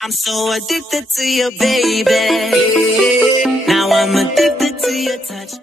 I'm so addicted to you, baby. Now I'm addicted to your touch.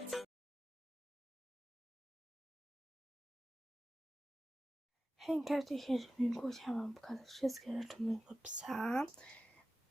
Hejka, w dzisiejszym filmiku chciałam pokazać wszystkie rzeczy mojego psa.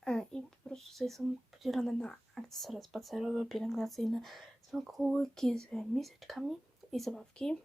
E, I po prostu tutaj są podzielone na akcesoria spacerowe, pielęgnacyjne, smakołyki z miseczkami i zabawki.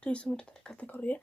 Czyli w sumie cztery kategorie.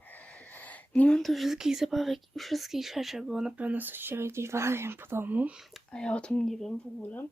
Nie mam tu wszystkich zabawek i wszystkich rzeczy, bo na pewno coś się gdzieś walają po domu, a ja o tym nie wiem w ogóle.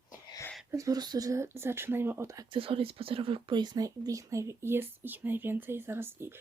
Więc po prostu za- zaczynajmy od akcesoriów spacerowych, bo jest, naj, ich naj, jest ich najwięcej. Zaraz i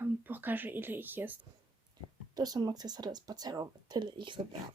wam pokażę ile ich jest. To są akcesoria spacerowe, tyle ich zebrałam.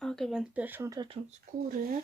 Ok, więc pierwszą rzeczą z góry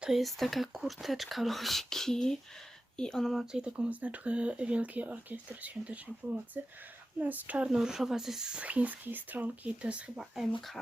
to jest taka kurteczka Lośki i ona ma tutaj taką znaczkę Wielkiej Orkiestry Świątecznej Pomocy. Ona jest czarno-różowa z chińskiej stronki, to jest chyba MK,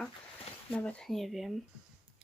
nawet nie wiem.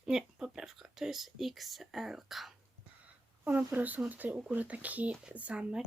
Nie, poprawka, to jest XL. Ona po prostu ma tutaj u góry taki zamek,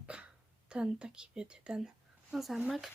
ten taki, wiecie, ten no zamek.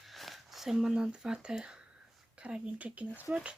Tutaj ma na dwa te karabinczyki na smycz.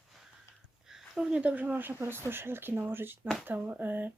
Równie dobrze można po prostu szelki nałożyć na tą, y,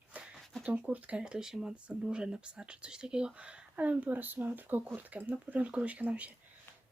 na tą kurtkę, jeżeli się ma za duże na psa czy coś takiego, ale my po prostu mamy tylko kurtkę. Na początku Luśka nam się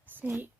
z niej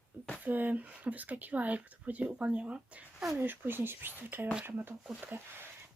wyskakiwała, jakby to powiedzieć, uwalniała, ale już później się przyzwyczaiła, że ma tą kurtkę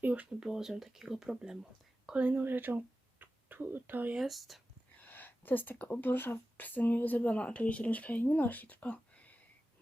i już nie było z nią takiego problemu. Kolejną rzeczą tu, to jest to jest taka obroża przeze mnie zrobiona. Oczywiście Luśka jej nie nosi, tylko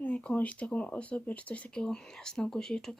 jakąś taką osobę czy coś takiego na guziczek.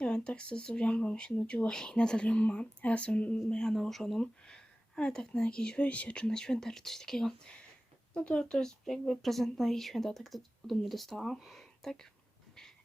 Nie wiem, tak sobie zrobiłam, bo mi się nudziło i nadal ją mam. Raz ją miała nałożoną, ale tak na jakieś wyjście, czy na święta, czy coś takiego. No to to jest jakby prezent na jej święta, tak to ode mnie dostała. Tak.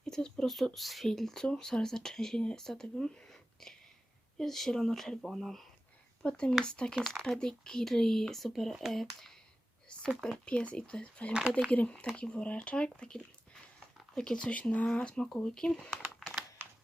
I to jest po prostu z filcu, sorry za trzęsienie statywem. Jest zielono-czerwona. Potem jest takie z pedigree, super, e, super pies i to jest właśnie pedigree, taki woreczek, taki, takie coś na smakołyki.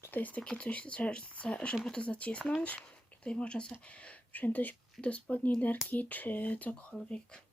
Tutaj jest takie coś, że- że- żeby to zacisnąć. Tutaj można sobie wziąć do spodniej nerki, czy cokolwiek.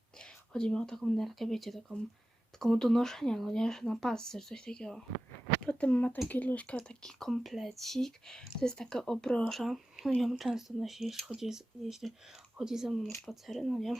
Chodzi mi o taką nerkę, wiecie, taką, taką do noszenia, no nie, że na pasce, coś takiego. Potem ma taki luźka, taki komplecik. To jest taka obroża. No ją często nosi, jeśli chodzi, jeśli chodzi ze mną na spacery, no nie.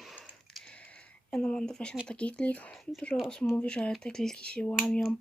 Ja no mam właśnie na taki klik. Dużo osób mówi, że te kliki się łamią,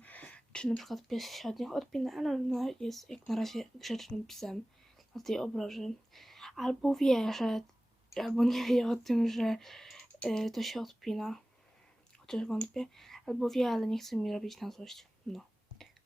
czy na przykład pies się od nich odpina, ale ona jest jak na razie grzecznym psem na tej obroży. Albo wie, że, albo nie wie o tym, że y, to się odpina. Chociaż wątpię. Albo wie, ale nie chce mi robić na złość. No.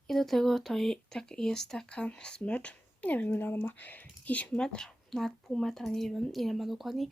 I do tego to je, tak, jest taka smycz. Nie wiem ile ona ma. Jakiś metr, nawet pół metra, nie wiem ile ma dokładnie.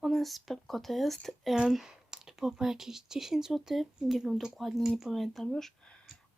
Ona z Pepko to jest. Ym, to było po jakieś 10 zł. Nie wiem dokładnie, nie pamiętam już.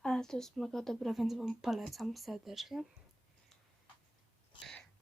Ale to jest mega dobre, więc Wam polecam serdecznie.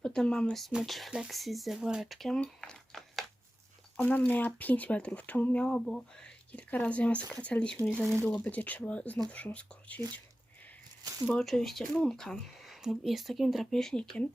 Potem mamy smycz Flexi z woreczkiem. Ona miała 5 metrów. Czemu miała? Bo kilka razy ją skracaliśmy i za niedługo będzie trzeba znowu ją skrócić bo oczywiście lunka jest takim drapieżnikiem,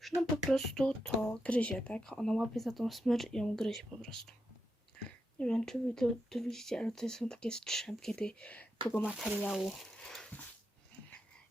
że ona po prostu to gryzie, tak? Ona łapie za tą smycz i ją gryzie po prostu. Nie wiem, czy wy to, to widzicie, ale to są takie strzępki tej, tego materiału.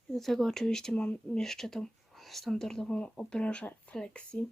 I do tego oczywiście mam jeszcze tą standardową obrożę Flexi.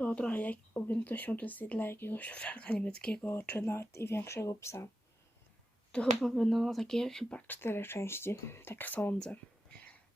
To trochę jak objętością to jest dla jakiegoś szarka niemieckiego, czy nawet i większego psa. To chyba będą takie chyba cztery części, tak sądzę.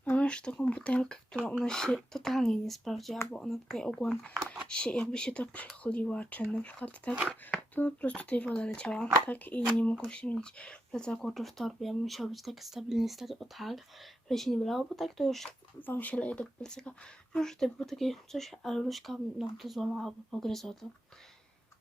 Mam jeszcze taką butelkę, która u nas się totalnie nie sprawdziła, bo ona tutaj ogółem się, jakby się to przychyliła, czy na przykład tak, to po prostu tutaj woda leciała, tak, i nie mogło się mieć plecaku czy w torbie, musiał być tak stabilny stat, o tak, żeby się nie wylało, bo tak to już wam się leje do plecaka. Że to było takie coś, ale Luśka nam to złamała, bo pogryzła to.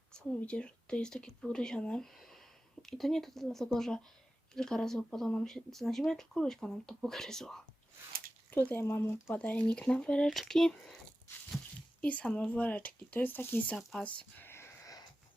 Samo widzisz, że to jest takie pogryzione. I to nie to dlatego, że kilka razy upadło nam się na ziemię, tylko Luśka nam to pogryzła. Tutaj mamy podajnik na woreczki i same woreczki. To jest taki zapas.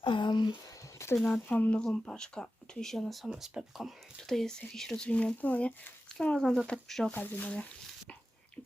Um, tutaj nawet mam nową paczkę. Oczywiście one są z pepką. Tutaj jest jakiś rozwinięty, no nie? Znalazłam to tak przy okazji, no nie?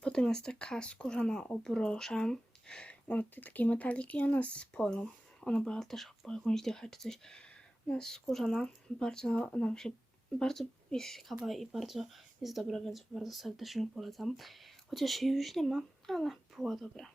Potem jest taka skórzana obroża. Ona tutaj taki metalik i ona jest z polą. Ona była też po jakąś dychę czy coś. Ona jest skórzana. Bardzo nam się, bardzo jest ciekawa i bardzo jest dobra, więc bardzo serdecznie polecam. Chociaż jej już nie ma, ale było dobra.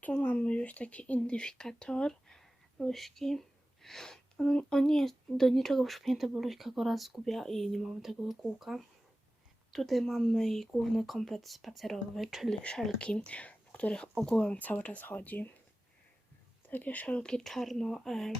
Tu mamy już taki identyfikator Luśki. On, on nie jest do niczego przypięty, bo Luśka go raz zgubiła i nie mamy tego kółka. Tutaj mamy jej główny komplet spacerowy, czyli szelki, w których ogółem cały czas chodzi. Takie szelki czarno, e,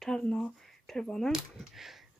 czarno-czerwone.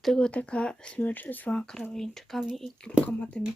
Tego taka smycz z dwoma krawężnikami i kilkoma tymi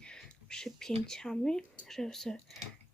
przypięciami, żeby sobie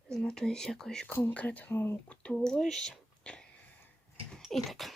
zaznaczyć jakąś konkretną długość. I tak.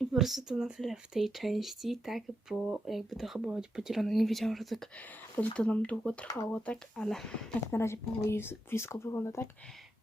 I po prostu to na tyle w tej części, tak, bo jakby to chyba będzie podzielone. Nie wiedziałam, że tak będzie to nam długo trwało, tak, ale jak na razie połowisko wygląda tak.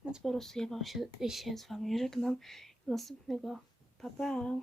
Więc po prostu ja się, się z wami żegnam. Do następnego. Pa, pa.